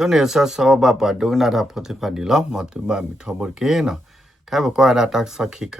ချုံနေဆဆောဘပဒုနာတာဖတိဖဒီလောမတူမမီထဘကေနော်ခိုင်ဘကွာတာတက်ဆခိခ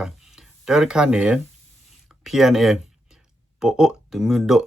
တဲခါနေ PNA ပိုအိုတမဒို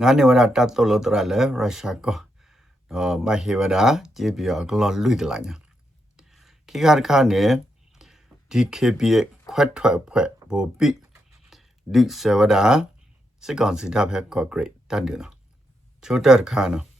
ငါနေဝရတတ်တော်လို့တရလေရုရှားကောအော်မဟေဝဒာကြည့်ပြီးတော့ဂလောလွိကလာညာခိခါခါနေ DKB ခွတ်ထွက်ဖွဲ့ဘောပိဒီဆဝဒာစစ်ကောင်စီတပ်ဖက်ကော့ဂရိတ်တန်တယ်နော်ချိုးတက်ခါနော်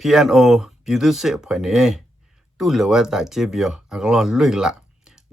PNO ပြည်သူစစ်အဖွဲ့နေတူလဝတ်တာကြည့်ပြီးအကလောလွိလာ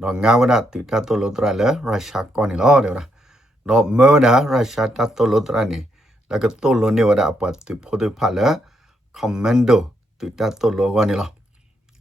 တော့ငါဝဒတူတတ်တော်လို့တရလေရုရှားကောနေလို့တယ်လားတော့မေဝဒရုရှားတတ်တော်လို့တရနေလကတော်လို့နေဝဒအပတ်တူဖို့တူဖာလေကွန်မန်ဒိုတူတတ်တော်လို့ကနေလား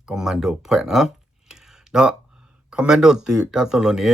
ကွန်မန်ဒိုဖွဲ့နော်တော့ကွန်မန်ဒိုတူတတ်တော်လို့နေ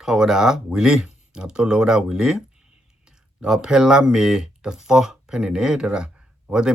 ထောဝဒဝီလီတော့တော်လို့ဝဒဝီလီတော့ဖဲလာမီတသောဖဲနေနေတာဝဒမ ဝဒ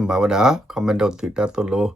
ကွန်မန်ဒိုတူတတ်တော်လို့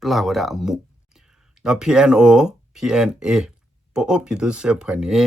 ပလာဝဒအမှုတော့ PNO PNA ပိုအပိဒုစေဖွဲ့နေ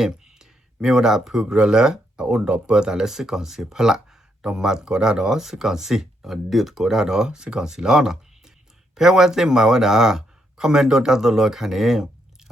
မြေဝဒဖူဂရလအုံတော့ပတ်တယ်စကန်စီဖလာတော့မတ်ကောဒါတော့စကန်စီတော့ဒစ်ကောဒါတော့စကန်စီလောနော်ဖဲဝတ်တင်မဝဒကွန်မန်ဒိုတတ်တော်လို့ခနဲ့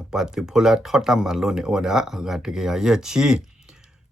အပတ်တိဖိုလာထော့တမလို့နေဝဒအကတကယ်ရဲ့ချီ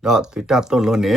တော့တိတတ်တော်လို့နေ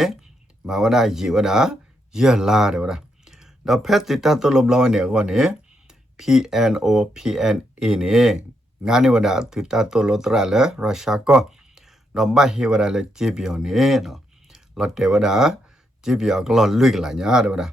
မဝဒရေဝဒရလာတယ်ဝဒ တော့ဖက်တိတတ်တော်လို့ဘလောင်းနေကောနေ PNO PNA နေငါနေဝဒတိတတ်တော်လို့တရလဲရုရှားကောတော့မဟေဝဒလဲကြည့်ပြောနေနော်လော်တေဝဒကြည့်ပြောကလော်လွိကလာညာတယ်ဝဒ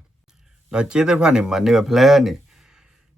တော့ကျေးတဲ့ဖက်နေမနေဖလဲနေ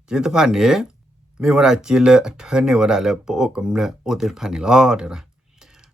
ကျေးတဲ့ဖက်နေမေဝဒကြည်လဲအထနေဝဒလဲပို့ကမလဲအိုတဲ့ဖက်နေလောတဲ့လား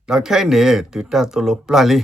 တော့ခိုင်နေတိတတ်တော်လို့ပလာလီ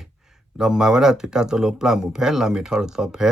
တော့မဝဒတိတတ်တော်လို့ပလာမှုဖဲလာမီထော်တော့ဖဲ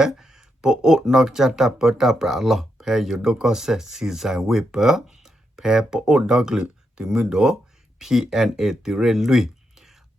ပို့အိုနောက်ချတာပတာပရာလောဖဲယူဒိုကောဆက်စီဇန်ဝေပဖဲပို့အိုဒေါကလူတီမီဒို PNA တီရဲလူ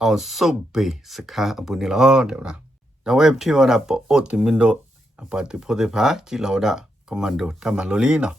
အောင်ဆုပ်ဘေစခါအပူနေလောတဲ့လားတော့ဝဲတီဝရပို့အိုတီမီဒိုအပတ်တိဖိုဒေဖာချီလောဒကွန်မန်ဒိုတမလိုလီနော်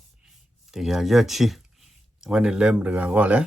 တရားရချီဝဲနေလဲမရကောလဲ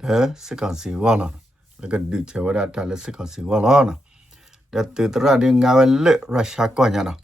ဒါစကန်စီဝါလောလကဒီချဝရတာလဲစကန်စီဝါလောနော်ဒါတူတရဒီငါဝဲလက်ရုရှားကောညာနော်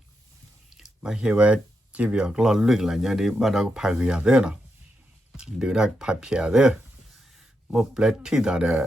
မဟေဝဲကြည့်ပြောကလောလွိကလာညာဒီမတော့ဖာရရတဲ့နော်ဒီရက်ဖတ်ပြတဲ့မပလက်ထီတာတဲ့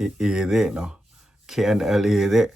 အေအေတဲ့နော် KNLA တဲ့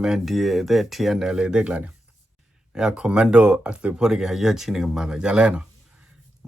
MNDA တဲ့ TNLA တဲ့ကလာနော်အဲကွန်မန်ဒိုအသဖို့ရရချင်းနေမှာကြလဲနော်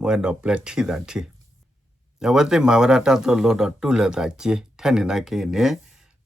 မွေးတော့ပလက်ထီတာတီယဝတိမဝရတတ်လို့လို့တော့တုလက်တာကြီးထဲနေနိုင်ကိနေ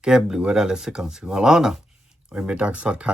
ကဲဘလူဝရလက်စကောင်စီဝလာနော်ဝေမီတက်ဆော့ခါ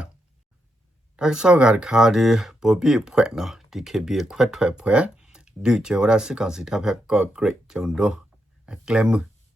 တက်ဆော့ကခါဒီပိုပိဖွဲ့နော် DKB ခွက်ထွက်ဖွဲ့ဒုကျေဝရစကောင်စီတပ်ဖက်ကော့ဂရိတ်ဂျုံဒိုအကလမ်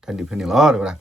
တန်ဒီဖနေလားတော့လား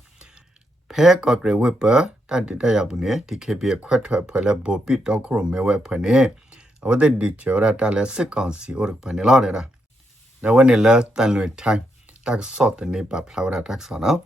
ဖဲကော့ဂရိတ်ဝစ်ပါတန်တရဘူးနေ DKB ခွက်ထွက်ဖွဲ့လဲပိုပိတော့ခရမဲဝဲဖွဲ့နေအဝတ်ဒီကျေဝရတလဲစကောင်စီအိုရဖနေလားတဲ့လားဒါဝနေလဲတန်လွင်ထိုင်းတက်ဆော့တနေပါဖလာဝရတက်ဆော့နော်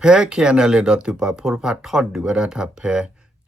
ဖဲ KNL ဒတူပါဖိုဖာထော့ဒီဝရထဖဲ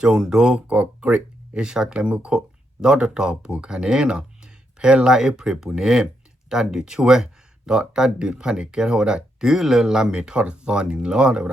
ဂျုံဒိုကော့ဂရိ တ်အေရှာကလမှုခုဒေါ်တော်ပူခနေနော်ဖဲလာအဖရပူနေတတ်ဒီချွဲတော့တတ်ဒီဖာနေကဲဟောဒါဒီလလာမီထော်သောနင်းလောတော့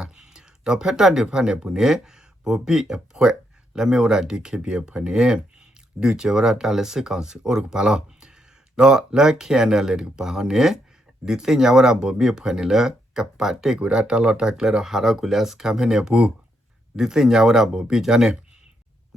တော့ဖက်တတ်ဒီဖာနေပူနေဘူပိအဖွဲလက်မေဝဒ DKB အဖွဲနေဒူချဝရတလစကောင်စီအိုရကပါလောတော့လက်ခဲနယ်လေဒီပါဟောနေဒီတင်ညာဝရဘူပိအဖွဲနေလေကပတ်တေကူရတလောတကလေတော့ဟာရကူလစကမ်ဖနေဘူးဒီတင်ညာဝရဘူပိချာနေ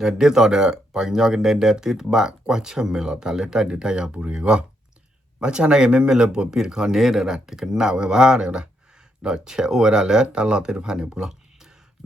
ဒါဒီတော့တဲ့ပညာကနေတဲ့တိဘကွာချက်မလို့တာလက်တိုက်တရဘူးရေကောမချနိုင်မဲမဲလပပိခနေတဲ့တကနာဝဲပါတဲ့လားတော့ချဲအိုရလဲတလောတဲ့ဖာနေဘူးလို့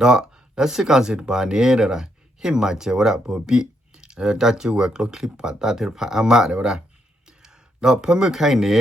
တော့လက်စစ်ကောင်စစ်ပါနေတဲ့လားဟိမချေဝရဘူပိတချူဝကလကလစ်ပါတာတဲ့ဖာအမတဲ့လားတော့ဖမခိုင်နေ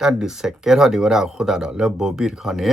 တတ်ဒီစက်ကဲတော့ဒီဝရခုဒါတော့လဘူပိခနေ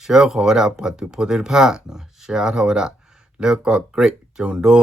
ရှေခေါ်ရပတ်တူဖိုတဲ့ဖာနော်ရှေအားထောရ လဲကော့ဂရိတ်ဂျုံဒို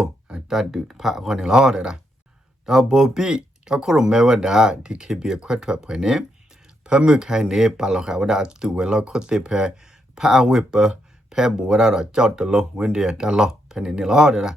တတ်တူဖာခေါနေလောတဲ့လားတော့ဘူပိတော့ခုရမဲဝဒဒီ KB ခွက်ထွက်ဖွယ်နေဖမှုခိုင်းနေပါလောခဝဒတူဝဲလောက်ခွတ်တဲ့ဖဲဖာဝစ်ပဖဲဘူဝဒတော့ကြောက်တလုံးဝင်းတယ်တလောဖဲနေနေလောတဲ့လား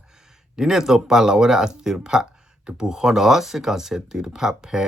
ဒီနေ့တော့ပါလောဝဒအစတိဖာတပူခေါ်တော့စစ်ကဆက်တူဖာဖဲ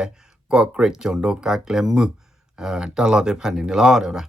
ကော့ဂရိတ်ဂျုံဒိုကကလမှုအဲတလောတဲ့ဖဲနေနေလောတဲ့လား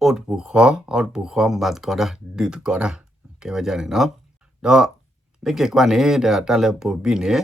အော်ဘူခေါ်အော်ဘူခေါ်မတ်ကောဒါဒီတကောဒါ ကဲဝကြနေနော်တော့မိကေကွာနေတဲ့တလည်းပူပြီးနေ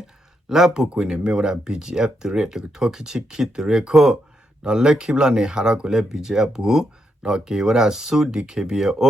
လလာပုကွေနေမေဝရာ BGF တရက်တထောခချစ်ခိတရက်ခိုနော်လက်ခိဘလာနေဟာရကိုလေ BGF ဘူးနော်ကေဝရာစု DKBO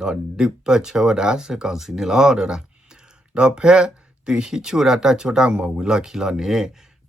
နော်ဒီပချဝဒါစကောင်စီနေလောဒရာနော်ဖဲတီဟိချူရာတချောတာမဝီလာခီလာနေ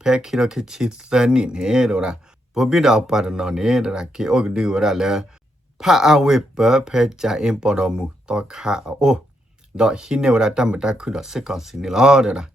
ဖဲခိရခချစ်သနိနေဒရာဘောပိဒါပါဒနော်နေဒရာကေအိုဂဒီဝရာလေ ဖာအဝေပဖဲချာအင်ပေါ်တော်မူတော့ခါအိုတော့ဟိနေဝရာတမတခုတော့စကောင်စီနေလောဒရာ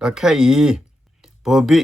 တော့ခဲဤဘောပိ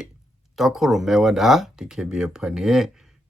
တော့ခုရမဲဝဒါဒီကေဘီဖနေ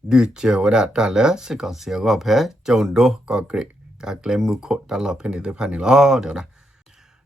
ဒီချေဝဒါတလည်းစကောင်စီရောဖဲဂျုံဒိုကော့ဂရစ်ကကလမှုခိုတလောဖနေတဲ့ဖနေလောဒရာ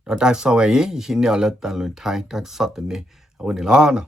တော့တိုက်ဆော့ဝဲရင်ဟိနေလက်တန်လွန်ထိုင်းတိုက်ဆော့တဲ့နေအဝင်နေလောနော်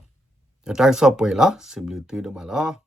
တိုက်ဆော့ပွဲလားစင်ဘလူတီတော့မလား